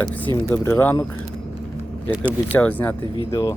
Так, всім добрий ранок. Як обіцяв зняти відео е,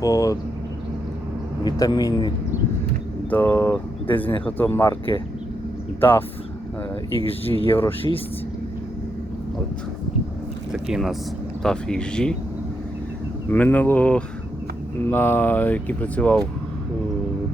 по вітаміні до дизельних авто марки DAF е, XG Euro 6. От такий у нас DAF XG. Минулого, на який працював е,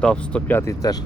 DAF 105 теж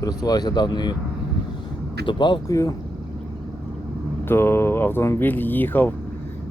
користувався даною добавкою то автомобіль їхав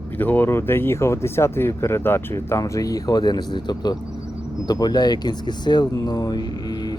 під гору, де їхав 10-ю передачею, там вже їхав 11 Тобто додає кінські сил, ну і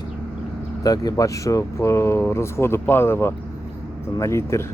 так я бачу, що по розходу палива то на літр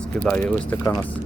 скидає. Ось така у нас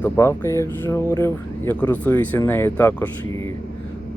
добавка, як вже говорив. Я користуюся нею також і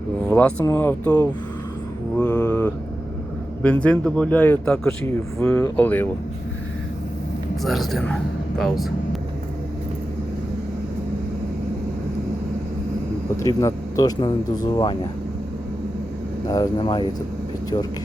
в власному авто, в бензин додаю, також і в оливу. Зараз йдемо. Пауза. Потрібно точне дозування. Зараз немає тут п'ятерки.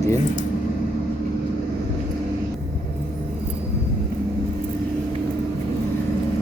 Один.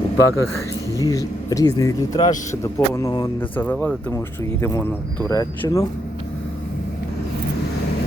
У баках різний літраж, до не заливали, тому що їдемо на Туреччину.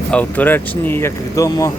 А в Туреччині, як відомо,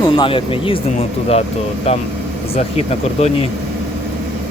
ну нам як ми їздимо туди, то там захід на кордоні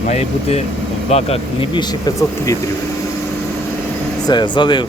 має бути в баках не більше 500 літрів. Все, залив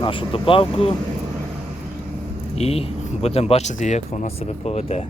нашу добавку і будемо бачити, як вона себе поведе.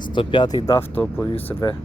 105-й дав, то повів себе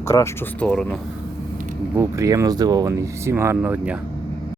в кращу сторону. Був приємно здивований. Всім гарного дня.